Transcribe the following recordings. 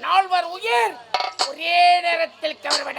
நால்வர் உயிர். ஒரே நேரத்தில் கவர்விடார்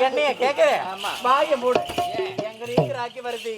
என்னைய கேக்குற. வாய மூடு. ராக்கி வருது.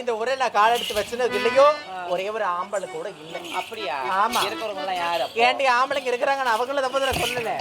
இந்த ஊரை நான் கால் எடுத்து வச்சுனது இல்லையோ? ஒரே ஒரு ஆம்பளை கூட இல்லை. அப்படியா? ஆமா. இருக்கிறவங்க எல்லாம் யாரு? ஏண்டி ஆம்பளைங்க இருக்கிறாங்க? நான் அவங்கள தப்பு நான் சொல்லல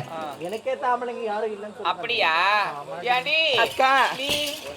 எனக்கேத்த ஆம்பளைங்க யாரும் இல்லைன்னு. அப்படியா? ஏண்டி? அக்கா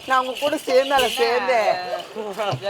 நான் உங்க கூட சேர்ந்தால சேர்ந்தேன்.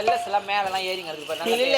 எல்லாம் மேலெல்லாம் ஏறிங்க இருக்கு பாரு. இல்ல.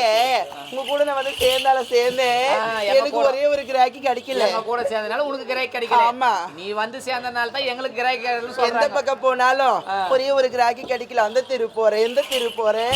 உங்க கூட நான் வந்து சேர்ந்தால சேர்ந்தேன். எனக்கு ஒரே ஒரு கிராக்கி கிடைக்கல. எங்க கூட சேர்ந்தனால உனக்கு கிராக்கி கிடைக்கல. ஆமா. நீ வந்து சேர்ந்தனால தான் எங்களுக்கு கிராக்கி எந்த பக்கம் போனாலும். ஒரே ஒரு கிராக்கி கிடைக்கல. அந்த தெரு போறேன் எந்த தெரு போறேன்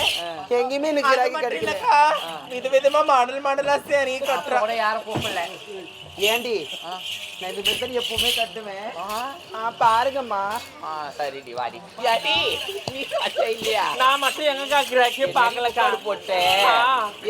எங்கேயுமே எனக்கு கிராக்கி கிடைக்கல வித விதமா மாடல் மாடலா சரி அப்புறம் கூட யாரும் கூப்பிடல. ஏண்டி? நான் இது மாதிரி எப்பவுமே கட்டுவேன். ஆ, பாருங்கம்மா. ஆ சரிடி வாடி. ஏடி நீ கட்ட இல்லையா? நான் மட்டும் எங்கக்கா கிராக்கி பார்க்கலக்கா. காடு போட்டு? ஆ.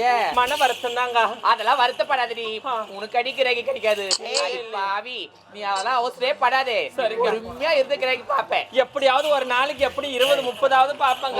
ஏன்? மன வருத்தம் தாங்க அதெல்லாம் வருத்தப்படாதடி. ஆ. உனக்கு அடி கிராக்கி கிடைக்காது பாவி. நீ அதெல்லாம் அவசரமே படாதே. பொறுமையா இருந்து கிராக்கி பாப்பேன். எப்படியாவது ஒரு நாளைக்கு எப்படி இருபது முப்பதாவது பாப்பங்க.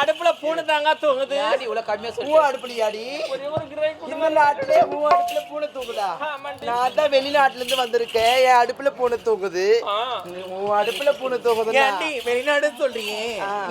அடுப்புல பூனை தாங்க தூங்குது இவ்வளவு கம்மியா பூ சொல்லி அடுப்புலையாடி? இந்த நாட்டிலே அடுப்புல பூனை தூங்குதா. நான் தான் வெளிநாட்டுல இருந்து வந்திருக்கேன். என் அடுப்புல பூனை தூங்குது. உன் அடுப்புல பூனை தூங்குது ஏண்டி வெளிநாடு சொல்றீங்க.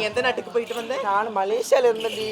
எந்த நாட்டுக்கு போயிட்டு வந்த? நான் மலேசியால இருந்தேன்டி.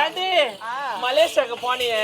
ஏண்டி மலேசியாக்கு போனியே.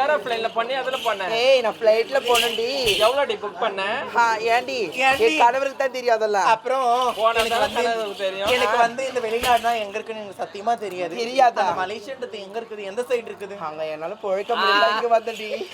ஏரோப்ளேன்ல பண்ணி அதுல பண்ண ஏய் நான் ஃப்ளைட்ல போனேன்டி. எவ்வளோடி புக் பண்ண ஆ, ஏன்டி? என் கணவருக்கு தான் தெரியும் அதெல்லாம். அப்புறம் போனா எனக்கு வந்து கனவுக்கு தெரியும். எனக்கு வந்து இந்த வெளிநாடுனா எங்க இருக்குன்னு எனக்கு சத்தியமா தெரியாது. தெரியாதா? மலேசியன்றது எங்க இருக்குது? எந்த சைடு இருக்குது? அங்க என்னால பொழைக்க முடியல. இங்க தெரியும்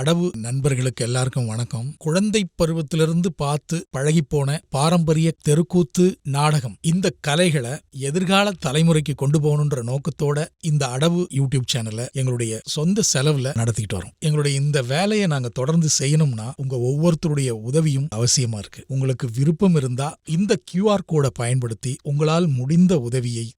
அடவு நண்பர்களுக்கு எல்லாருக்கும் வணக்கம். குழந்தை பருவத்திலிருந்து பார்த்து பழகிப்போன பாரம்பரிய தெருக்கூத்து நாடகம். இந்த கலைகளை எதிர்கால தலைமுறைக்கு கொண்டு போகணுன்ற நோக்கத்தோட இந்த அடவு யூடியூப் சேனலை எங்களுடைய சொந்த செலவுல நடத்திக்கிட்டு வரோம். எங்களுடைய இந்த வேலையை நாங்க தொடர்ந்து செய்யணும்னா உங்க ஒவ்வொருத்தருடைய உதவியும் அவசியமா இருக்கு. உங்களுக்கு விருப்பம் இருந்தா இந்த கியூஆர் கோடை பயன்படுத்தி உங்களால் முடிந்த உதவியை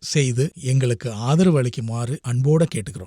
செய்து எங்களுக்கு ஆதரவு அளிக்குமாறு அன்போட கேட்டுக்கிறோம்.